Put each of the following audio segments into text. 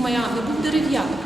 Кімаяни був дерев'яний.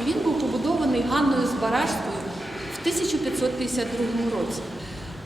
І він був побудований Ганною Збаражською в 1552 році.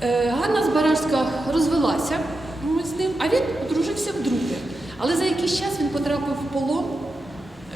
Е, Ганна Збаражська розвелася ну, з ним, а він одружився вдруге. Але за якийсь час він потрапив в полон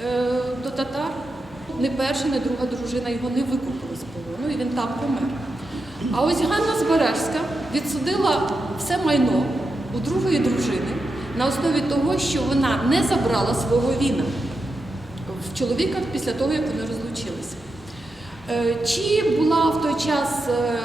е, до татар. Не перша, не друга дружина його не викупили з полону, і він там помер. А ось Ганна Збаражська відсудила все майно у другої дружини на основі того, що вона не забрала свого віна в чоловіка після того, як вони розлучилися. Е, Чи була в той час е,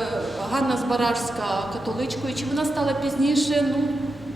Ганна Збаражська католичкою, чи вона стала пізніше, ну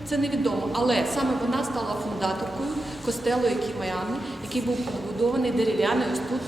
це невідомо. Але саме вона стала фундаторкою костелу Якимаяни, який був побудований дерев'яний ось тут,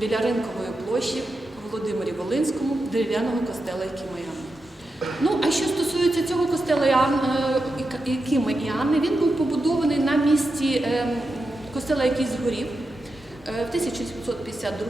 біля ринкової площі у Володимирі Волинському, дерев'яного костела Якимаяни. Ну, а що стосується цього костела Іоанн, е, він був побудований на місці е, костела, який згорів е, в 1752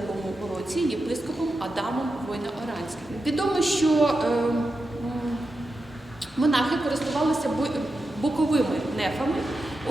році єпископом Адамом Война-Оранським. Відомо, що е, монахи користувалися боковими нефами,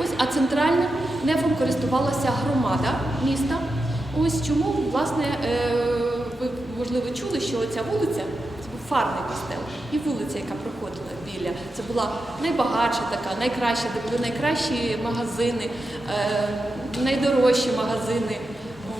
ось, а центральним нефом користувалася громада міста. Ось чому, власне, е, ви можливо чули, що ця вулиця фарний костел, і вулиця, яка проходила біля. Це була найбагатша така, найкраща, де були найкращі магазини, е, найдорожчі магазини,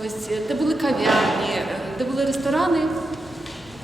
ось, де були кав'ярні, е, де були ресторани.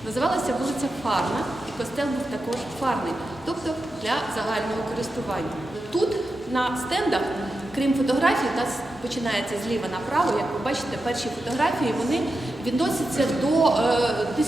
Називалася вулиця Фарна, і костел був також фарний, тобто для загального користування. Тут на стендах, крім фотографій, у нас починається зліва направо. Як ви бачите, перші фотографії вони відносяться до е, 1916-17.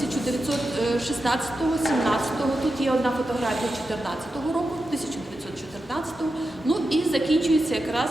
Тут є одна фотографія 14-го року, 1914-го. Ну і закінчується якраз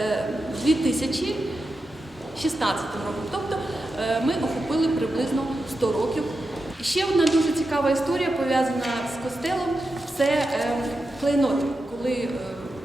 е, 2000 16 роком. Тобто е, ми охопили приблизно 100 років. Ще одна дуже цікава історія пов'язана з костелом це е, клейноти. Коли е,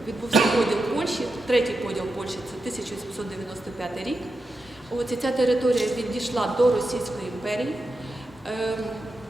відбувся поділ Польщі, третій поділ Польщі це 1795 рік. І ця територія відійшла до Російської імперії. Е,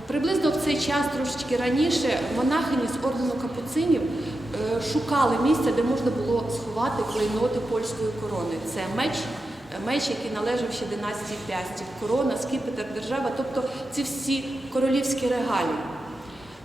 Приблизно в цей час, трошечки раніше, монахині з ордену капуцинів е, шукали місце, де можна було сховати клейноти польської корони. Це меч, е, меч, який належав ще династії Пястів, корона, скіпетр, держава, тобто ці всі королівські регалії.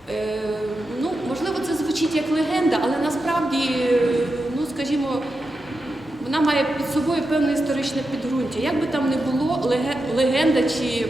Е, ну, можливо, це звучить як легенда, але насправді, е, ну скажімо, вона має під собою певне історичне підґрунтя. Як би там не було, легенда чи,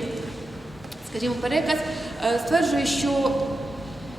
скажімо, переказ е, стверджує, що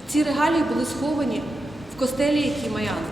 ці регалії були сховані в костелі Якимаян.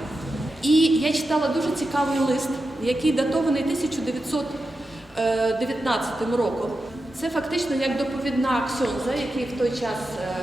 І я читала дуже цікавий лист, який датований 1919 роком. Це фактично як доповідна Ксьонза, який в той час е,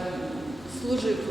служив е,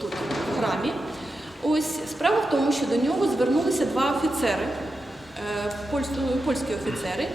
тут в храмі. Ось справа в тому, що до нього звернулися два офіцери, е, польські офіцери.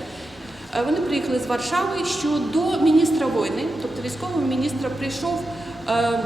Е, Вони приїхали з Варшави, що до міністра війни, тобто військового міністра, прийшов е,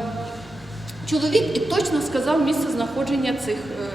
чоловік і точно сказав місце знаходження цих е,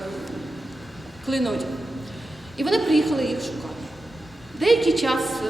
клинотів. І вони приїхали їх шукати. Деякий час е,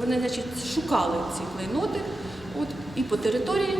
вони значить, шукали ці клейноти от, і по території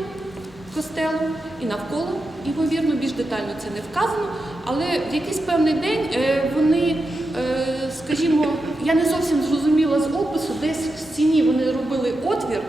костелу, і навколо. Ймовірно, більш детально це не вказано, але в якийсь певний день е, вони, е, скажімо, я не зовсім зрозуміла з опису, десь в стіні вони робили отвір.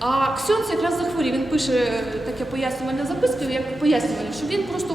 А Ксьонс якраз захворів. Він пише е, таке пояснювальне записки, як пояснювальне, що він просто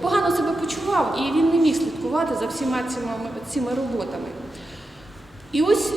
погано себе почував і він не міг слідкувати за всіма цими, цими роботами. І ось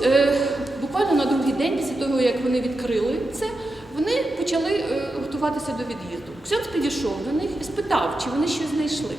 буквально на другий день, після того, як вони відкрили це, вони почали е, готуватися до від'їзду. Ксьонс підійшов до них і спитав, чи вони щось знайшли.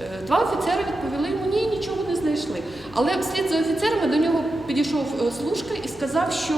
Е, Два офіцери відповіли йому, ні, нічого не знайшли. Але вслід за офіцерами до нього підійшов е, служка і сказав, що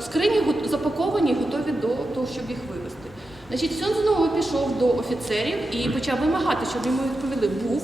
скрині запаковані, готові до того, щоб їх вивезти. Значить, Сьон знову пішов до офіцерів і почав вимагати, щоб йому відповіли, був,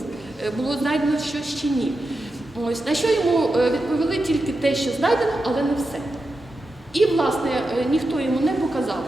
було знайдено щось чи ні. Ось на що йому відповіли тільки те, що знайдено, але не все. І, власне, е, ніхто йому не показав,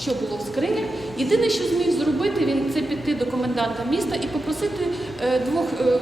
що було в скринях. Єдине, що зміг зробити, він це піти до коменданта міста і попросити е, двох е,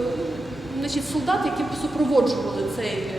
значить, солдат, які супроводжували цей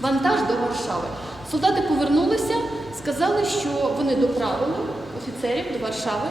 вантаж до Варшави. Солдати повернулися, сказали, що вони доправили офіцерів до Варшави.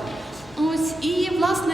Ось і власне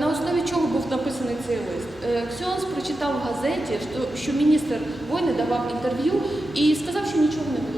на основі чого був написаний цей лист. Ксьонс прочитав в газеті, що, міністр воїни давав інтерв'ю і сказав, що нічого не було.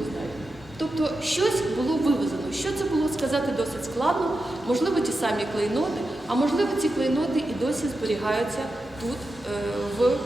Тобто щось було вивезено. Що це було сказати досить складно, можливо, ті самі клейноти, а можливо, ці клейноти і досі зберігаються тут, е, в,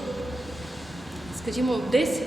скажімо, десь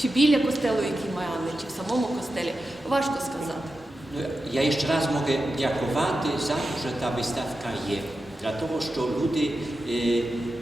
чи біля костелу, який має Анни, чи в самому костелі. Важко сказати. No, ja jeszcze raz mogę dziękować za to, że ta wystawka jest. Dlatego, że ludzie e,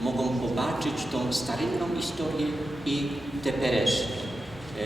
mogą zobaczyć tą starynną historię i teперешню. E,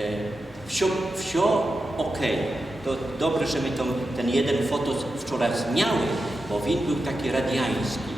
все, все ok, to dobrze, że my tą, ten jeden fotos wczoraj zmiały, bo win był taki radiański.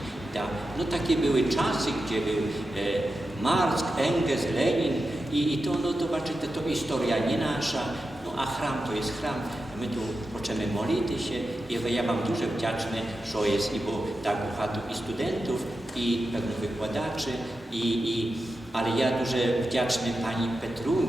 No takie były czasy, gdzie był e, Marx, Engels, Lenin i, i to, no zobaczycie, to historia nie nasza, no a chram to jest chram, my tu możemy modlić się. I ja mam duże wdzięczne, że jest i bo tak bohato i studentów, i pewnych wykładaczy, i, i, ale ja duże wdzięczny Pani Petruni,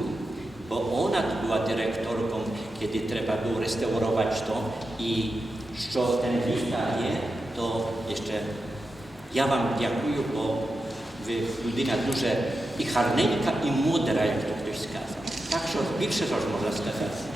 вона тут була директорком, коли треба було реставрувати то, і що ten lista є, то ще я вам дякую, бо ви людина дуже і гарненька, і мудра, як то хтось сказав. Так що більше що ж можна сказати.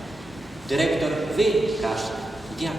Dyrektor, wy, Kasz, diabł.